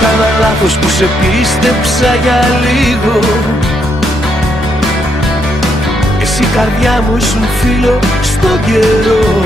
Κάνα λάθος που σε πίστεψα για λίγο. Εσύ καρδιά μου ήσουν φίλο στον καιρό.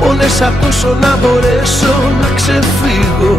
Πόνεσα τόσο να μπορέσω να ξεφύγω.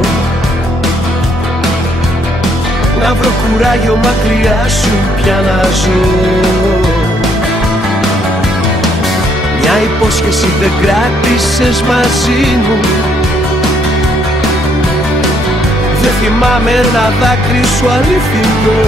Να βρω κουράγιο μακριά σου πια να ζω. Μια υπόσχεση δεν κράτησες μαζί μου Δεν θυμάμαι ένα δάκρυ σου αληθινό.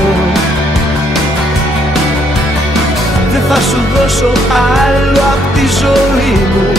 Δεν θα σου δώσω άλλο απ' τη ζωή μου.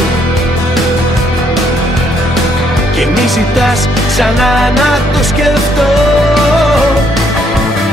Και μη ζητάς ξανά να το σκεφτώ.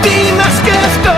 Τι να σκεφτώ.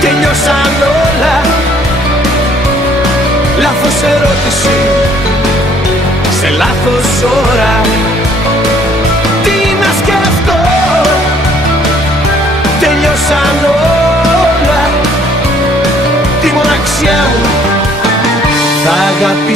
Τελειώσαν όλα. Λάθος ερώτηση. Σε λάθος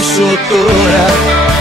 αγαπήσω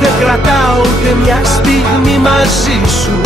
δεν κρατάω ούτε μια στιγμή μαζί σου.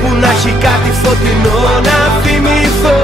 Που να έχει κάτι φωτεινό να θυμηθώ.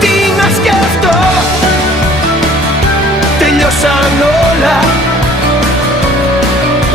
Τι να σκεφτώ Τελειώσαν όλα.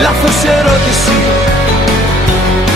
Λάθος ερώτηση.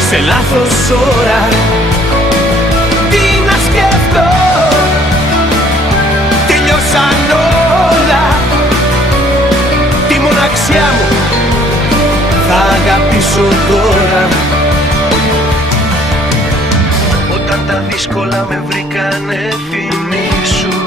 Σε λάθος ώρα αγαπήσω τώρα. Όταν τα δύσκολα με βρήκανε θυμίσου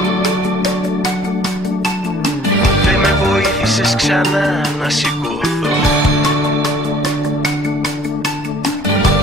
Δεν με βοήθησες ξανά να σηκωθώ.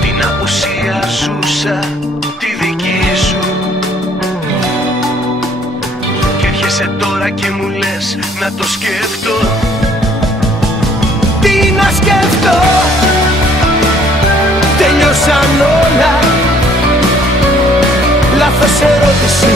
Την απουσία ζούσα τη δική σου. Και έρχεσαι τώρα και μου λες να το σκεφτώ Τι να σκεφτώ Λάθος ερώτηση.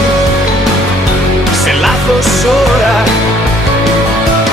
Σε λάθος ώρα.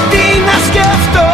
Τι να σκεφτώ.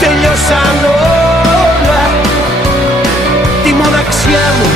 Τελειώσαν όλα. Τη μοναξιά μου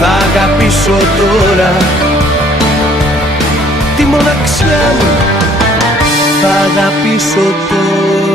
Θα αγαπήσω τώρα. Τη μοναξιά μου Θα αγαπήσω τώρα